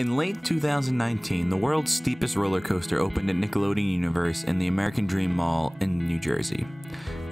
In late 2019, the world's steepest roller coaster opened at Nickelodeon Universe in the American Dream Mall in New Jersey.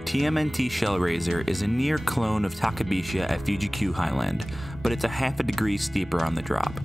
TMNT Shellraiser is a near clone of Takabisha at Fuji-Q Highland, but it's a half a degree steeper on the drop.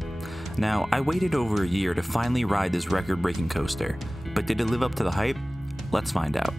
Now, I waited over a year to finally ride this record breaking coaster, but did it live up to the hype? Let's find out.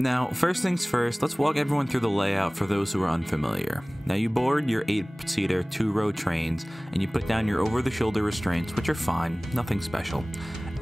Now, first things first, let's walk everyone through the layout for those who are unfamiliar. Now, you board your 8-seater, 2-row trains, and you put down your over-the-shoulder restraints, which are fine, nothing special.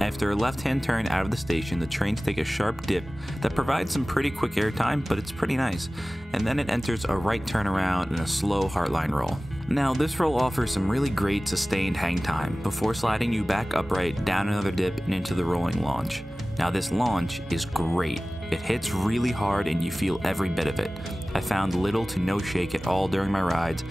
After a left-hand turn out of the station, the trains take a sharp dip that provides some pretty quick airtime, but it's pretty nice. And then it enters a right turnaround and a slow heartline roll. Now, this roll offers some really great sustained hang time before sliding you back upright, down another dip, and into the rolling launch. Now, this launch is great. It hits really hard and you feel every bit of it. I found little to no shake at all during my rides,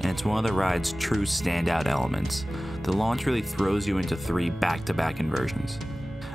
and it's one of the ride's true standout elements. The launch really throws you into three back to back inversions.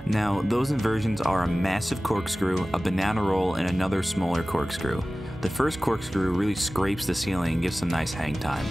Now, those inversions are a massive corkscrew, a banana roll, and another smaller corkscrew. The first corkscrew really scrapes the ceiling and gives some nice hang time.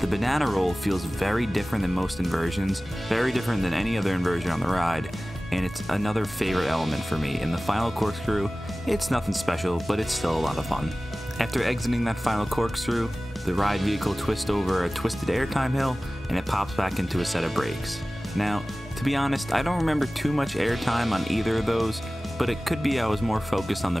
The banana roll feels very different than most inversions, very different than any other inversion on the ride, and it's another favorite element for me. In the final corkscrew, it's nothing special, but it's still a lot of fun. After exiting that final corkscrew, the ride vehicle twists over a twisted airtime hill and it pops back into a set of brakes. Now, to be honest, I don't remember too much airtime on either of those, but it could be I was more focused on the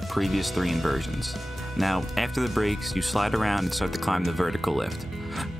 previous three inversions. Now, after the brakes, you slide around and start to climb the vertical lift.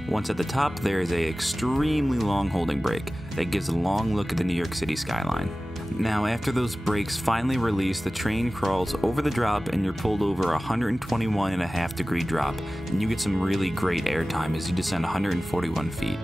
Once at the top, there is a extremely long holding brake that gives a long look at the New York City skyline. Now, after those brakes finally release, the train crawls over the drop and you're pulled over a 121 and a half degree drop, and you get some really great airtime as you descend 141 feet.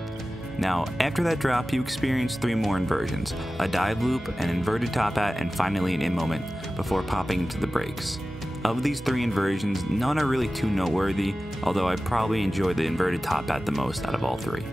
Now, after that drop, you experience three more inversions a dive loop, an inverted top hat, and finally an Immelmann before popping into the brakes. Of these three inversions, none are really too noteworthy, although I probably enjoy the inverted top hat the most out of all three.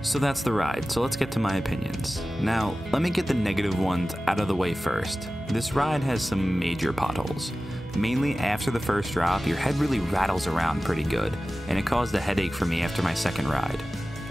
So that's the ride, so let's get to my opinions. Now, let me get the negative ones out of the way first. This ride has some major potholes. Mainly after the first drop, your head really rattles around pretty good, and it caused a headache for me after my second ride.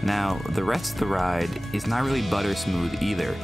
Now, the rest of the ride is not really butter smooth either,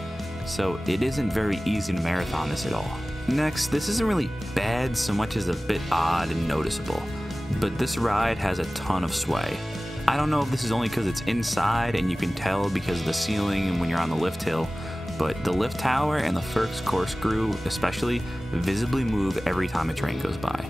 so it isn't very easy to marathon this at all. Next, this isn't really bad so much as a bit odd and noticeable, but this ride has a ton of sway. I don't know if this is only because it's inside and you can tell because of the ceiling and when you're on the lift hill, but the lift tower and the first corkscrew especially visibly move every time a train goes by.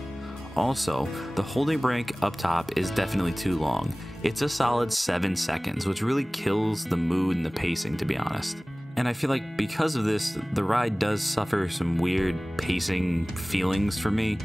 Also, the holding brake up top is definitely too long. It's a solid 7 seconds, which really kills the mood and the pacing to be honest. And I feel like because of this, the ride does suffer some weird pacing feelings for me.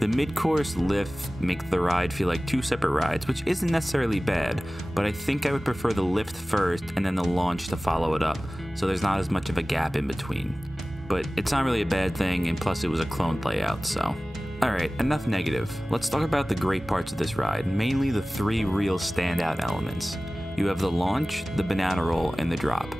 The mid-course lift makes the ride feel like two separate rides, which isn't necessarily bad, but I think I would prefer the lift first and then the launch to follow it up, so there's not as much of a gap in between. But it's not really a bad thing, and plus it was a cloned layout, so. Alright, enough negative. Let's talk about the great parts of this ride, mainly the three real standout elements. You have the launch, the banana roll, and the drop.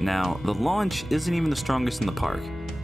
Now, the launch isn't even the strongest in the park,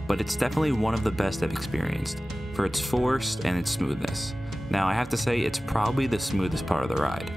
but it's definitely one of the best I've experienced for its force and its smoothness. Now I have to say it's probably the smoothest part of the ride.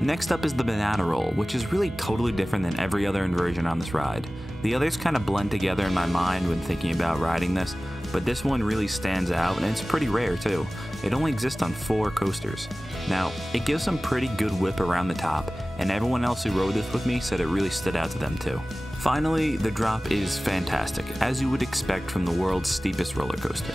Next up is the banana roll, which is really totally different than every other inversion on this ride. The others kind of blend together in my mind when thinking about riding this, but this one really stands out and it's pretty rare too. It only exists on four coasters. Now, it gives some pretty good whip around the top, and everyone else who rode this with me said it really stood out to them too. Finally, the drop is fantastic, as you would expect from the world's steepest roller coaster.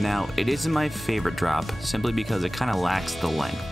Now, it isn't my favorite drop, simply because it kind of lacks the length.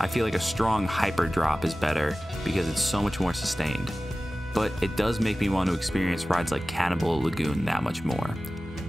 I feel like a strong hyper drop is better because it's so much more sustained. But it does make me want to experience rides like Cannibal Lagoon that much more.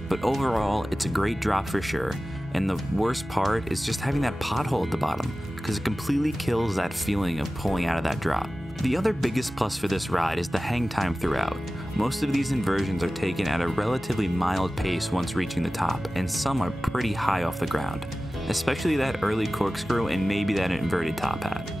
But overall, it's a great drop for sure, and the worst part is just having that pothole at the bottom, because it completely kills that feeling of pulling out of that drop. The other biggest plus for this ride is the hang time throughout. Most of these inversions are taken at a relatively mild pace once reaching the top, and some are pretty high off the ground, especially that early corkscrew and maybe that inverted top hat.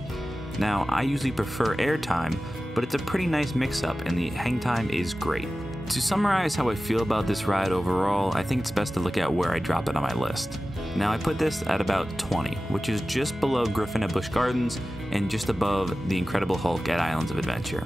Now, I usually prefer air time, but it's a pretty nice mix up and the hang time is great. To summarize how I feel about this ride overall, I think it's best to look at where I drop it on my list. Now I put this at about 20, which is just below Griffon at Busch Gardens and just above the Incredible Hulk at Islands of Adventure.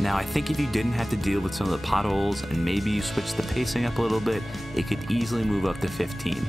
Now I think if you didn't have to deal with some of the potholes and maybe you switched the pacing up a little bit, it could easily move up to 15.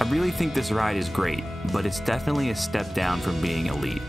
I really think this ride is great, but it's definitely a step down from being elite.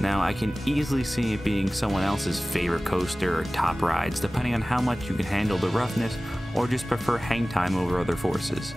Now, I can easily see it being someone else's favorite coaster or top rides, depending on how much you can handle the roughness or just prefer hang time over other forces.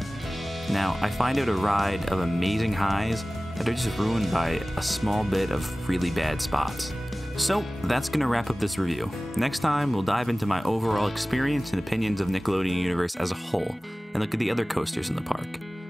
Now, I find it a ride of amazing highs that are just ruined by a small bit of really bad spots. So, that's going to wrap up this review. Next time, we'll dive into my overall experience and opinions of Nickelodeon Universe as a whole, and look at the other coasters in the park.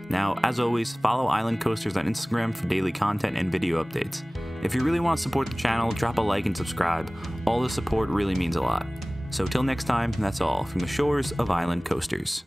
Now, as always, follow Island Coasters on Instagram for daily content and video updates. If you really want to support the channel, drop a like and subscribe. All the support really means a lot. So till next time, that's all from the shores of Island Coasters.